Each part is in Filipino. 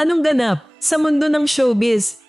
Anong ganap sa mundo ng showbiz?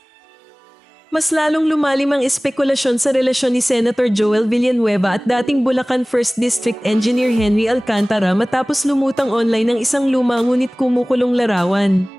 Mas lalong lumalim ang espekulasyon sa relasyon ni Senator Joel Villanueva at dating Bulacan 1st District Engineer Henry Alcantara matapos lumutang online ng isang luma ngunit kumukulong larawan.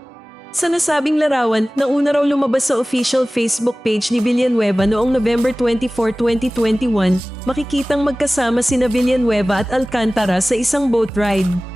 Sa nasabing larawan, nauna raw lumabas sa official Facebook page ni Villanueva noong November 24, 2021, makikitang magkasama sina Villanueva at Alcantara sa isang boat ride.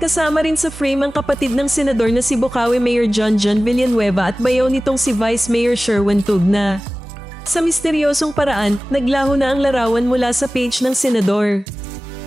Kasama rin sa frame ang kapatid ng senador na si Bukawi Mayor John John Villanueva at bayaw nitong si Vice Mayor Sherwin Tugna. Sa misteryosong paraan, naglaho na ang larawan mula sa page ng senador.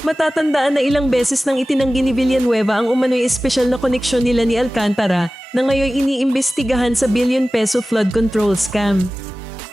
Matatandaan na ilang beses nang itinanggi ni Villanueva ang umano'y espesyal na koneksyon nila ni Alcantara na ngayon iniimbestigahan sa billion peso flood control scam.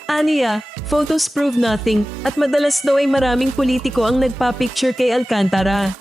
Aniya, photos prove nothing at madalas daw ay maraming politiko ang nagpa-picture kay Alcantara.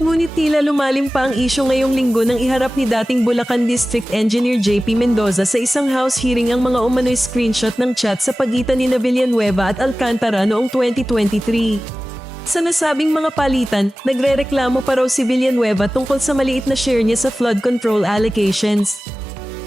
Ngunit tila lumalim pa ang isyo ngayong linggo nang iharap ni dating Bulacan District Engineer JP Mendoza sa isang house hearing ang mga umano'y screenshot ng chat sa pagitan ni Villanueva at Alcantara noong 2023. Sa nasabing mga palitan, nagrereklamo pa raw si Villanueva tungkol sa maliit na share niya sa flood control allocations.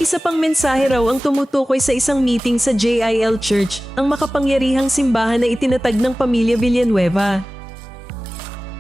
Isa pang mensahe raw ang tumutukoy sa isang meeting sa JIL Church, ang makapangyarihang simbahan na itinatag ng pamilya Villanueva.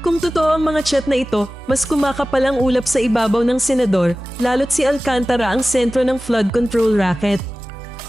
Kung totoo ang mga chat na ito, mas kumakapal ang ulap sa ibabaw ng senador, lalo't si Alcantara ang sentro ng flood control racket.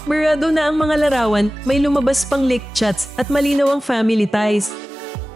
Barado na ang mga larawan, may lumabas pang leaked chats at malinaw ang family ties.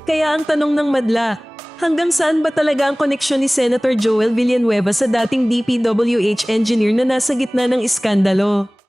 Kaya ang tanong ng madla, hanggang saan ba talaga ang koneksyon ni Senator Joel Villanueva sa dating DPWH engineer na nasa gitna ng iskandalo?